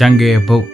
ဂျန်ဂယ်ဘုတ်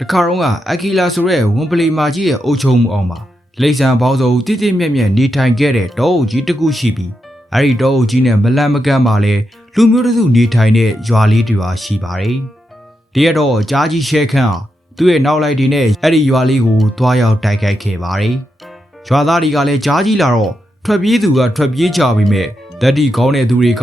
တခါတော့ကအကီလာဆိုတဲ့ဝန်ပလီမာကြီးရဲ့အုပ်ချုပ်မှုအောင်မှာလိမ့်ဆန်ပေါင်းစုံတိတိမြက်မြက်နေထိုင်ခဲ့တဲ့တောအုပ်ကြီးတစ်ခုရှိပြီးအဲ့ဒီတောအုပ်ကြီးနဲ့မလန့်မကန့်ပါလဲလူမျိုးတစ်စုနေထိုင်တဲ့ရွာလေးတစ်ရွာရှိပါတယ်။ဒီကတော့ကြားကြီးရှဲခန့်ဟာသူ့ရဲ့နောက်လိုက်တွေနဲ့အဲ့ဒီရွာလေးကိုတွားရောက်တိုက်ခိုက်ခဲ့ပါတယ်။ရွာသားတွေကလည်းကြားကြီးလာတော့ထွက်ပြေးသူကထွက်ပြေးကြပြီမဲ့ဓာတ်တီကောင်းတဲ့သူတွေက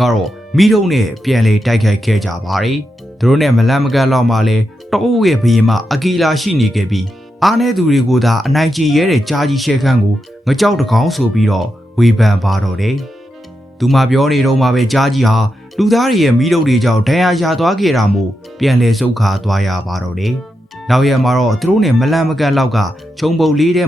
တော့မိတုံနဲ့ပြန်လေတိုက်ခိုက်ခဲ့ကြပါတယ်။သူတို့နဲ့မလန့်မကန့်လောက်မှလဲ တောအုပ်ရဲ့ဘရင်မအကီလာရှိနေခဲ့ပြီးအားနည်းသူတွေကိုသာအနိုင်ကျင့်ရဲတဲ့ကြားကြီးရှဲခန့်ကိုငကြောက်တကောင်းဆိုပြီးတော့ဝေဖန်ပါတော့တယ်။သူမပြောနေတော့မှပဲကြားကြီးဟာလူသားတွေရဲ့မိတုပ်တွေကြောင့်ဒဏ်ရာရသွားခဲ့တာမို့ပြန်လဲဆုတ်ခါသွားရပါတော့တယ်။နောက်ရက်မှာတော့သူတို့နဲ့မလန့်မကန့်လောက်ကခြုံပုတ်လေးထဲ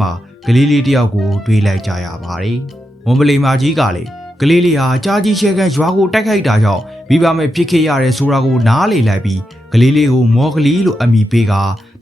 မှာကလေးလေးတယောက်ကို တွေးလိုက်ကြရပါတယ်။ဝန်ပလီမာကြီးကလည်း ကလေးလေးဟာကြားကြီးရှဲခန့်ရွာကိုတိုက်ခိုက်တာကြောင့်မိဘမဲ့ဖြစ်ခဲ့ရတယ်ဆိုတာကိုနားလေလိုက်ပြီးကလေးလေးကိုမော်ကလေးလို့အမိပေးက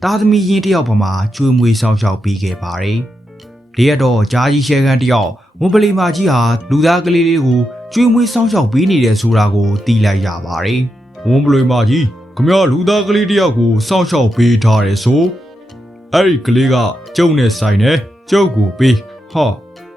သားသမီးရင်းတယောက်ပမာကျွေးမွေးဆောင်ရှောက်ပေးခဲ့ပါတယ်။ဒီရတော့ကြားကြီးရှဲခန်းတယောက်ဝန်ပလီမာကြီးဟာလူသားကလေးလေးကိုကျွေးမွေးဆောင်ရှောက်ပေးနေတယ်ဆိုတာကိုသိလိုက်ရပါတယ်။ဝန်ပလွေမကြီးခမရလူသားကလေးတယောက်ကိုစောင့်ရှောက်ပေးထားတယ်ဆိုအဲ့ဒီကလေးကကျုံနဲ့ဆိုင်တယ်ကျုပ်ကိုပေးဟော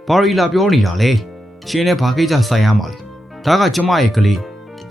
ဘာရီလာပြောနေတာလဲ ရှင်နဲ့ဘာကိစ္စဆိုင်ရမှာလဲဒါကကျမရဲ့ကလေး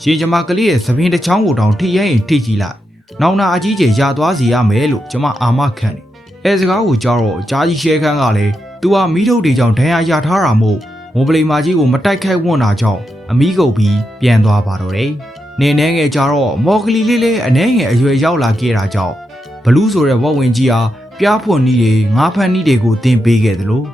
ရှင်ကျမကလေးရဲ့သပင်တစ်ချောင်းကိုတောင်ထိရရင်ထိကြည့်လိုက်နောင်နာအကြီးကျယ်ရသွားစီရမယ်လို့ကျမအာမခံတယ်အဲစကားကိုကြားတော့ကြားကြီးရှဲခန်းကလည်းသူဟာမိထုတ်တွေကြောင့်ဒဏ်ရာရထားတာမို့မိုးပလီမာကြီးကိုမတိုက်ခိုက်ဝွန့်တာကြောင့်အမီးကုန်ပြီးပြန်သွားပါတော့တယ်နေနှဲငယ်ကြတော့မော်ကလီလေးလေးအနှဲငယ်အရွယ်ရောက်လာခဲ့တာကြောင့်ဘလူးဆိုတဲ့ဝက်ဝင်ကြီးဟာပြားဖွန်နီးတွေငါးဖန်နီးတွေကိုတင်ပေးခဲ့တယ်လို့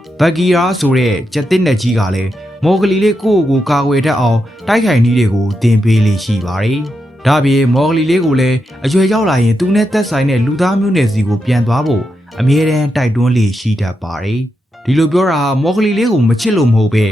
ဘက်ကီရာဆိုတဲ့ကျက်တစ်နဲ့ကြီးကလည်း မော်ကလီလေးကိုယ့်ကိုယ်ကိုကာကွယ်တတ်အောင်တိုက်ခိုက်နီးတွေကိုတင်ပေးလေရှိပါတယ်။ဒါပြင်မော်ကလီလေးကိုလည်းအရွယ်ရောက်လာရင်သူနဲ့သက်ဆိုင်တဲ့လူသားမျိုးနွယ်စီကိုပြန်သွားဖို့အမြဲတမ်းတိုက်တွန်းလေရှိတတ်ပါတယ်။ဒီလိုပြောတာဟာမော်ကလီလေးကိုမချစ်လို့မဟုတ်ပဲ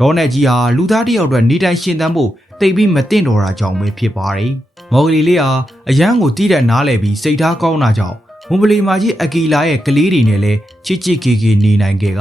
ဒေါ်နဲ့ကြီးဟာလူသားတစ်ယောက်အတွက်နေတိုင်းရှင်သန်ဖို့တိတ်ပြီးမတင်တော်တာကြောင့်ပဲဖြစ်ပါတယ်။မော်ကလီလေးဟာအရန်ကိုတီးတဲ့နားလည်ပြီးစိတ်ထားကောင်းတာကြောင့်မွန်ပလီမာကြီးအကီလာရဲ့ကလေးတွေနဲ့လည်းချစ်ချစ်ကေကေနေနိုင်ခဲ့က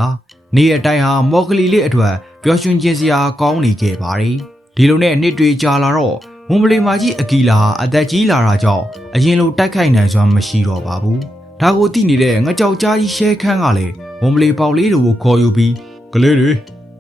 နေရတိုင်းဟာမော်ကလီလေးအတွက် ပျော်ရွှင်ခြင်းစရာကောင်းနေခဲ့ပါတယ်ဒီလိုနဲ့နှစ်တွေကြာလာတော့မွန်ပလီမာကြီးအကီလာဟာအသက်ကြီးလာတာကြောင့်အရင်လိုတိုက်ခိုက်နိုင်စွမ်းမရှိတော့ပါဘူးဒါကိုသိနေတဲ့ငကြောက်ကြားကြီးရှဲခန်းကလည်းမွန်ပလီပေါက်လေးတို့ကိုခေါ်ယူပြီးကလေးတွေ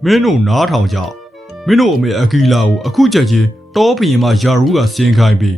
မင်းတို့နားထောင်ကြမင်းတို့အမေအကီလာကိုအခုချက်ချင်းတောပင်မှာယာရူးကစင်ခိုင်းပြီး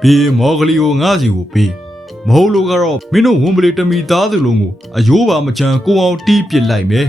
ပြီးမော်ဂလီကိုငါစီကိုပေးမဟုတ်လို့ကတော့မင်းတို့ဝန်ပလီတမီသားသူလုံးကိုအယိုးပါမချမ်းကိုအောင်တီးပစ်လိုက်မယ်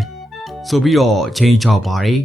ဆိုပြီးတော့ချင်းချောက်ပါတယ်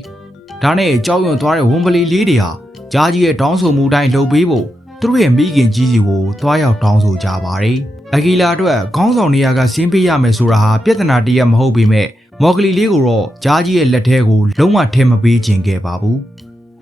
ဒါနဲ့ကြောက်ရွံ့သွားတဲ့ဝန်ပလီလေးတွေဟာကြားကြီးရဲ့တောင်းဆိုမှုတိုင်းလှုပ်ပေးဖို့သူတို့ရဲ့မိခင်ကြီးစီကိုတွားရောက်တောင်းဆိုကြပါတယ်အကီလာအတွက်ခေါင်းဆောင်နေရာကဆင်းပေးရမယ်ဆိုတာဟာပြဿနာတရက်မဟုတ်ပေမဲ့မော်ကလီလေးကိုတော့ကြားကြီးရဲ့လက်ထဲကိုလုံးဝထဲမပေးခြင်းခဲ့ပါဘူး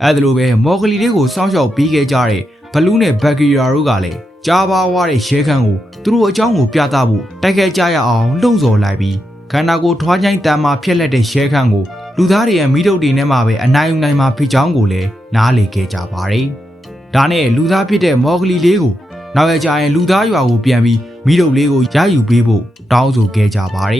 အဲ့ဒါလိုပဲမော်ကလီလေးကိုစောင့်ရှောက်ပြီးခဲ့ကြတဲ့ဘလူးနဲ့ဘက်ဂီယာတို့ကလည်းကြားပါဝါတဲ့ရှဲခန်းကိုသူတို့အကြောင်းကိုပြသဖို့တိုက်ခိုက်ကြရအောင်လှုံ့ဆော်လိုက်ပြီး ခန္ဓာကိုယ်ထွားချိုင်းတန်မာဖျက်လက်တဲ့ရှဲခန်းကိုလူသားတွေရဲ့မိတုပ်တွေနဲ့မှပဲအနိုင်ယူနိုင်မှာဖြစ်ကြောင်းကိုလည်းနားလေခဲ့ကြပါတယ်။ဒါနဲ့လူသားဖြစ်တဲ့မော်ဂလီလေးကိုနောက်ရကြရင်လူသားရွာကိုပြန်ပြီးမိတုပ်လေးကိုရယူပေးဖို့တောင်းဆိုခဲ့ကြပါတ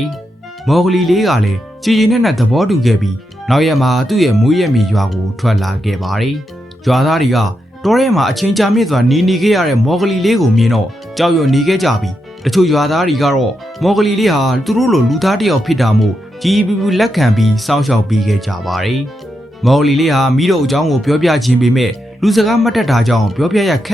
ယ်။မော်ဂလီလေးကလည်းကြည်ကြည်နဲ့နဲ့သဘောတူခဲ့ပြီးနောက်ရက်မှာသူ့ရဲ့မွေးရမီရွာကိုထွက်လာခဲ့ပါတယ်။ရွာသားတွေကတောထဲမှာအချင်းချာမြင့်စွာနေနေခဲ့ရတဲ့မော်ဂလီလေးကိုမြင်တော့ကြောက်ရွံ့နေခဲ့ကြပြီး တချို့ရွာသားတွေကတော့မော်ဂလီလေးဟာသူတို့လိုလူသားတစ်ယောက်ဖြစ်တာမို့ကြီးပူပူလက်ခံပြီးစောင့်ရှောက်ပေးခဲ့ကြပါတယ်။မော်ဂလီလေးဟာမိတို့အကြောင်းကိုပြောပြခြင်းပေမဲ့လူစကားမတတ်တာကြောင့်ပြောပြရခ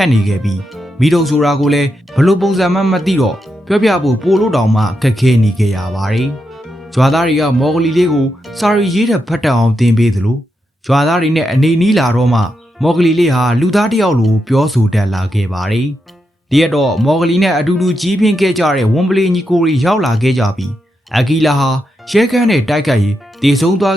က်နေခဲ့ပြီးမိတို့ဆိုတာကိုလည်းဘလို့ပုံစံမှမသိတော့ပြောပြဖို့ပိုလို့တောင်မှခက်ခဲနေခဲ့ရပါတယ်။ရွာသားတွေကမော်ဂလီလေးကိုစာရီရေးတဲ့ဖတ်တအောင်သင်ပေးသလိုရွာသားတွေနဲ့အနေနီးလာတော့မှမော်ဂလီလေးဟာလူသားတစ်ယောက်လိုပြောဆိုတတ်လာခဲ့ပါတယ်။ ဒီကတော့မော်ဂလီနဲ့အတူတူကြီးပြင်းခဲ့ကြတဲ့ဝန်ပလီညီကိုရီရောက်လာခဲ့ကြပြီးအကီလာဟာရဲကန်းနဲ့တိုက်ခိုက်ရေးတည်ဆုံးသွား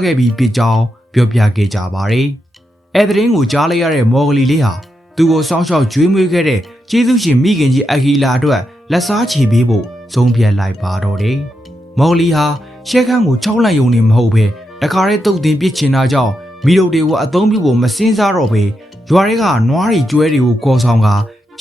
ခဲ့ပြီးပြစ်ကြောင်းပြောပြခဲ့ကြပါတယ်။အဲသတင်းကိုကြားလိုက်ရတဲ့မော်ဂလီလေးဟာသူ့ကိုစောင်းရှောက်ကျွေးမွေးခဲ့တဲ့ကျေးဇူးရှင်မိခင်ကြီးအကီလာအတွက်လက်စားချေပေးဖို့ဆုံးဖြတ်လိုက်ပါတော့တယ်။မော်ဂလီဟာရဲကန်းကိုချောက်လိုက်ယုံနေမဟုတ်ပဲတခါတည်းတုတ်တင်ပစ်ချင်တာကြောင့်မိတို့တွေကိုအသုံးပြုဖို့မစင်းစားတော့ပဲရွာတွေကနွားတွေကျွဲတွေကိုကော်ဆောင်က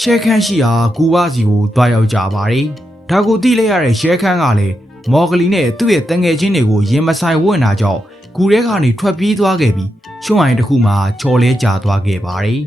ရှဲခန်းရှိရာကူဝစီကိုတွားရောက်ကြပါတယ်။ဒါကိုသိလိုက်ရတဲ့ရှဲခန်းကလည်းမော်ဂလီနဲ့သူ့ရဲ့တငယ်ချင်းတွေကိုရင်မဆိုင်ဝင့်တာကြောင့်ကူထဲကနေထွက်ပြေးသွားခဲ့ပြီးချွန်အိုင်တစ်ခုမှာချော်လဲကျသွားခဲ့ပါတယ်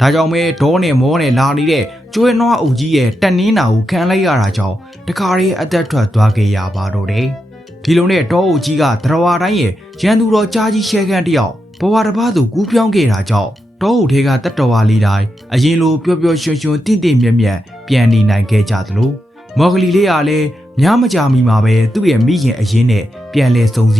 ဒါကြောင့်မဲဒေါနဲ့မောနဲ့လာနေတဲ့ကျွဲနွားအုပ်ကြီးရဲ့တက်နင်းနာကိုခံလိုက်ရတာကြောင့်တခါလေးအသက်ထွက်သွားခဲ့ရပါတော့တယ်။ဒီလိုနဲ့တောအုပ်ကြီးကတရဝါတိုင်းရဲ့ရန်သူတော်ကြားကြီးရှဲခန်းတယောက်ဘဝတစ်ပါးသူကူးပြောင်းခဲ့တာကြောင့် တောအုပ်ထဲကတတ္တဝါလေးတိုင်းအရင်လိုပျော်ပျော်ရွှင်ရွှင်တင့်တင့်မြတ်မြတ်ပြန်နေနိုင်ခဲ့ကြသလိုမော်ဂလီလေးကလည်းညမကြမီမှာပဲသူ့ရဲ့မိခင်အရင်နဲ့ပြန်လဲစုံစ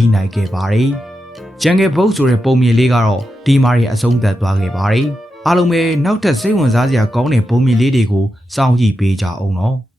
ည်းနိုင်ခဲ့ပါတယ်။ဂျန်ဂယ်ဘုတ်ဆိုတဲ့ပုံမြင်လေးကတော့ဒီမာရီအဆုံးသတ်သွားခဲ့ပါတယ်။အားလုံးပဲနောက်ထပ်စိတ်ဝင်စားစရာကောင်းတဲ့ပုံမြင်လေးတွေကိုစောင့်ကြည့်ပေးကြအောင်နော်။